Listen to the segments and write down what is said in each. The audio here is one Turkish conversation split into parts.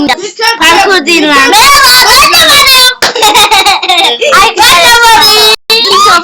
oynayacağız. Parkur değil lan. Merhaba ben de varım. Ay ben de varım.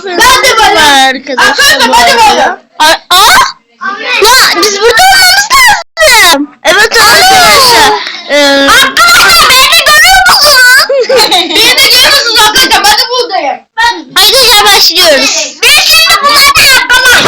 Ben de varım. Arkadaşlar ben de varım. Aa, aa? Ya biz burada olmamız lazım. Evet arkadaşlar. Ee, arkadaşlar beni görüyor musunuz? Beni de görüyorsunuz arkadaşlar ben de buradayım. Arkadaşlar başlıyoruz. Biz şimdi bunlardan atlamak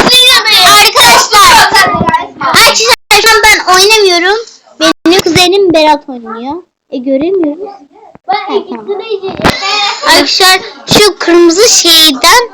Arkadaşlar. Arkadaşlar şu an ben oynamıyorum. Benim kuzenim Berat oynuyor. E göremiyoruz. Ben ikisini Arkadaşlar şu kırmızı şeyden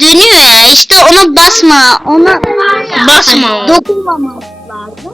dönüyor ya işte ona basma ona Basma. dokunmamak lazım.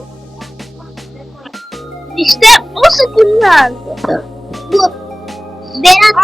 İşte o sıkıntı lazım. Bu Berat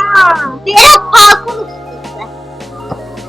parkur ustası.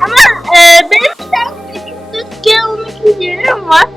Ama e, benim bir tane küçük kere olmak yerim var.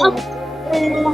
Evet. E,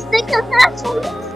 size katarsanız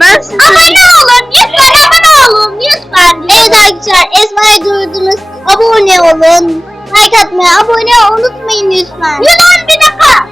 ben size... Abone olun lütfen abone olun lütfen. Evet arkadaşlar Esma'ya durdunuz. Abone olun. Like atmayı abone unutmayın lütfen. Yunan bir dakika.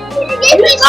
Evet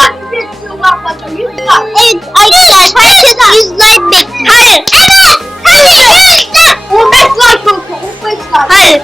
arkadaşlar herkes 100 like bekliyor. Hayır. Evet. Hayır. Lütfen. 15 like olsun 15 like. Hayır.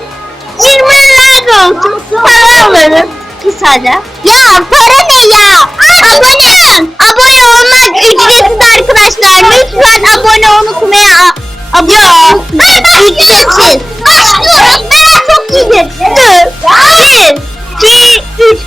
20 like olsun. Para alırım. Kısaca. Ya para ne ya? Abone. Abone olmak Unutmayın. Ücretsiz. Başlıyoruz. Ben çok iyidir. Dur. Bir, iki, üç.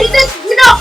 Bir de günah.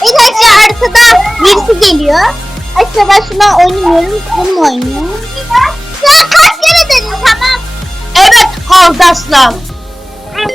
Evet arkadaşlar arkada birisi geliyor. Ben şuna oynamıyorum. Bunu oynuyor. Ya kaç kere dedim tamam. Evet kardeşler.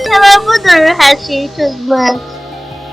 Tamam budur her şeyi çözmek.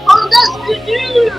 Kardeş gücü.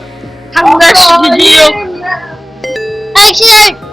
Kardeş gücü yok. Arkadaşlar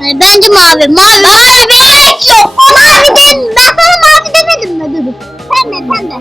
bence mavi. Mavi. Mavi yok. Mavi den ben sana mavi demedim mi? Dur. Pembe pembe.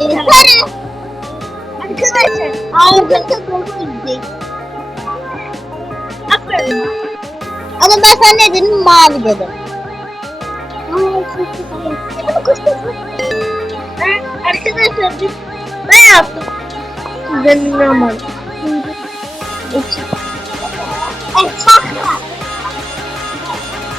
Evet sarı. Arkadaşlar. Ağzını kapatın değil. Aferin. Ama ben sana ne dedim? Mavi dedim. Arkadaşlar biz ben yaptım. Sizden inanmadım.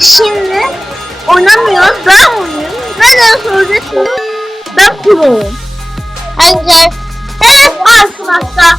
Şimdi oynamıyoruz. Ben oynuyorum. Neden şimdi ben pro'yum. Arkadaşlar evet arkadaşlar.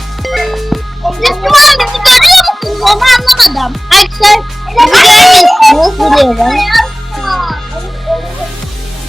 Müslüman bizi görüyor musunuz? Onu anlamadım. Arkadaşlar bizi görmüyorsunuz biliyorum.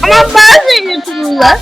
Ama bazı YouTuber'lar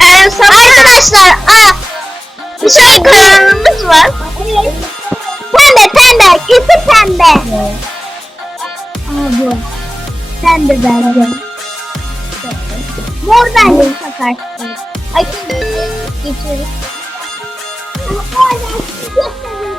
ee, Arkadaşlar aa, bir şey kanalımız var. Bence. Mor bence sefer. Ay geçiyoruz.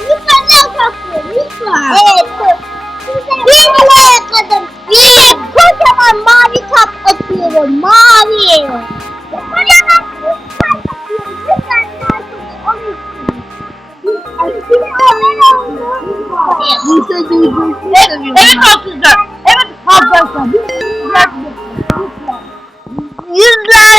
Lütfen ne yaparsın? Lütfen. Evet.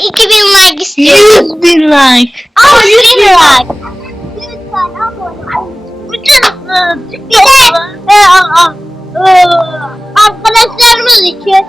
2000 Lütfen 2000 like istiyorum. 100 bin like. Ama 100 bin like. Bütün bir de e, a- a- e, arkadaşlarımız için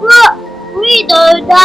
bu videoda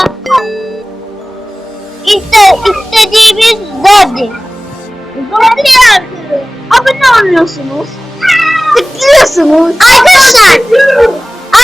iste, istediğimiz Zodi. Zodi yazıyor. Abone oluyorsunuz. Tıklıyorsunuz. Arkadaşlar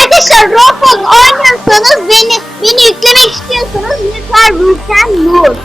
Arkadaşlar Roblox oynuyorsanız beni beni yüklemek istiyorsanız lütfen Ruken Nur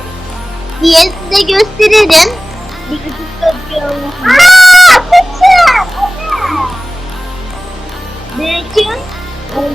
diye size gösteririm. Bir küçük bakıyorum. Aaa küçük. Belki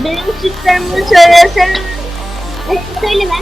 benim sistemimi söyleseniz. Söyleme.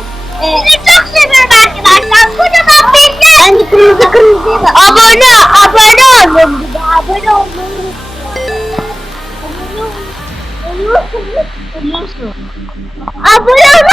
Ee, Sizi çok seviyorum arkadaşlar. Kocaman bekle. Bence kırmızı kırmızıya bak. Abone, abone olun bir de. Abone olun. Abone olun. Oluyorsunuz. Biliyorsun. Abone olmazsanız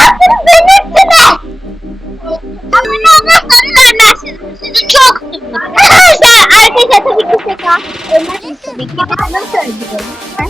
arkadaşlar tabii ki şaka. Ölmezsiniz tabii ki. Ben.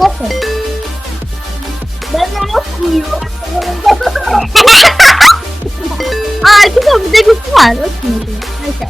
Nasıl? okumuyor. Arkada bir de birisi var. Okumuyor. Neyse.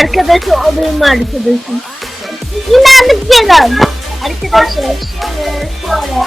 Arkadaşı mu arkadaşım? İnandık canım. Arkadaşlar şöyle şöyle.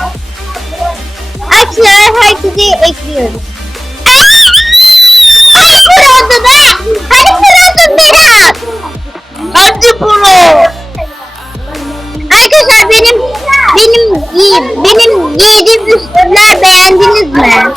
Arkadaşlar herkese ekliyoruz. Hadi kuruldu be! Pro! Arkadaşlar benim benim benim giydiğim üstler beğendiniz mi?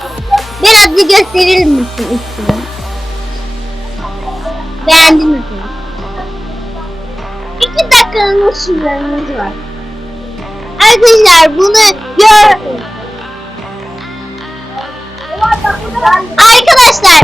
Biraz bir gösterir misin üstünü? Beğendiniz mi? İki dakikanın süremiz var. Arkadaşlar bunu gör. Arkadaşlar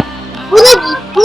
bunu bunu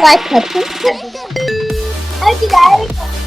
like atın. Arkadaşlar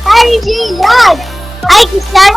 her şey like. Arkadaşlar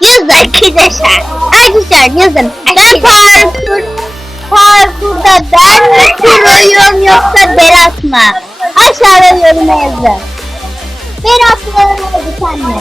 yazın arkadaşlar. Arkadaşlar yazın. Ben parkur parkurda ben mi kuruyorum yoksa Berat mı? Aşağıda yoruma yazın. Berat mı hadi sen mi?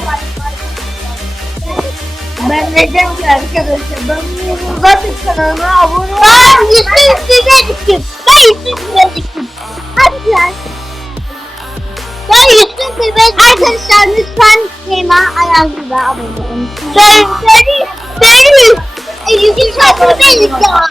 Ben neden ki arkadaşlar? Ben zaten kanalıma abone ol. Ben yüzde üstüne düştüm. Ben yüzde üstüne düştüm. Hadi. Ben yüzde üstüne Arkadaşlar lütfen Sema Ayazı'da abone olun. Ben seni seni yüzde bebecik lazım.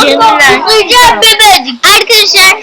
Cemile. Sıcak bebecik. Arkadaşlar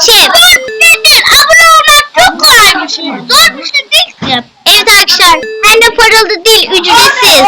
şey neden abone olmak çok kolay bir şey. Zor bir şey değil ki. Evet arkadaşlar hem de paralı değil ücretsiz.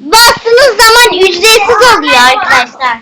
Bastığınız zaman ücretsiz oluyor arkadaşlar.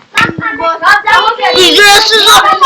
Ücretsiz oluyor.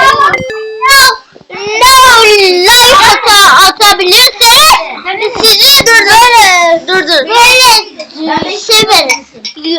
No like ata atabilirseniz size dur dur dur dur. Böyle severiz.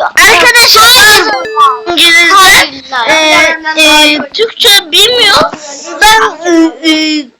Arkadaşlar İngilizce e, Türkçe bilmiyor. Ben e, e,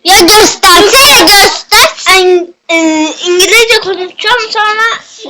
ya göstersene göster. e, İngilizce konuşacağım sonra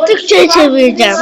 Türkçe çevireceğim.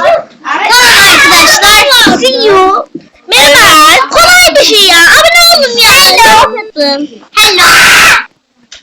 Arkadaşlar see you. Merhaba. Kolay bir şey ya. Abone olun ya. Hello.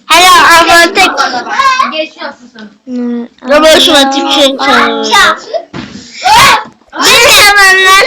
Hello. Tek. Geçiyorsun. Ama şuna Türkçe çeviriyorum. Beni sevenler.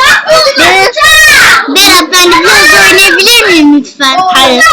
Berat, Berat ben de biraz oynayabilir miyim lütfen? Hayır.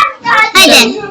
Hadi.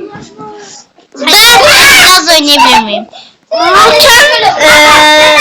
Ben biraz oynayabilir miyim? Lütfen eee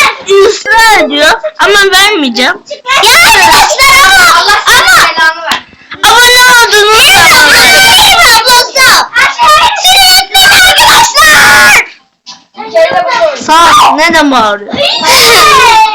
ısrar ediyor ama vermeyeceğim. Ya arkadaşlar ama ama. Abone olduğunuz zaman. Benim ablası. Sürekli arkadaşlar. İçeride bu. Sağ neden bağırıyor?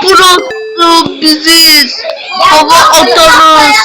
Burası biziz. Hava atarız.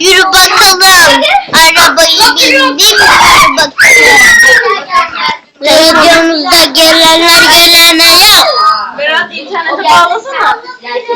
Yürü bakalım. Arabayı bindim yürü bakalım. Videomuzda gelenler gelenler yok. Berat internete bağlasana.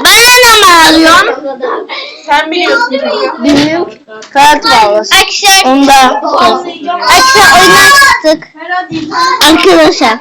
Bana ne bağırıyorsun? Sen biliyorsun çünkü. Bilmiyorum. Kağıt bağlasın. Arkadaşlar, Onda. arkadaşlar oyuna çıktık. Berat internet. Arkadaşlar.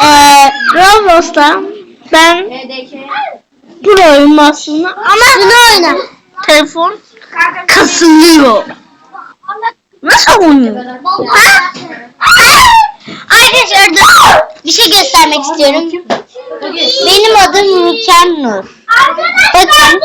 Eee Roblox'ta ben BDK. proyum aslında ama Şunu oyna. telefon kasılıyor. Nasıl oynuyor? Ha? Arkadaşlar dur. Bir şey göstermek istiyorum. Benim adım Ruken Nur. Bakın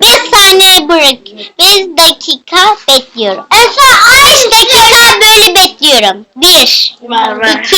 5 saniye bırak. 5 dakika bekliyorum. 5 dakika böyle bekliyorum. 1 Ver ver. 2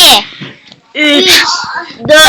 3 4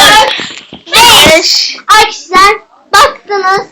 5 Arkadaşlar baktınız.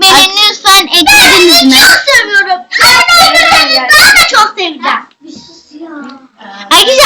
Beni lütfen eklediniz mi? çok seviyorum. Ben de çok seveceğim. Arkadaşlar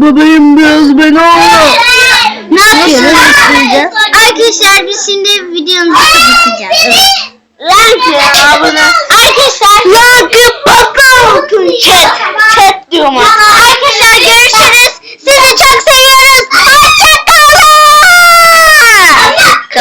bebeğim biraz beni al. Ne yapıyoruz? Arkadaşlar biz şimdi videomuzu kapatacağız. Evet. Like abone. Arkadaşlar. Like bakın. Chat. Chat diyorum.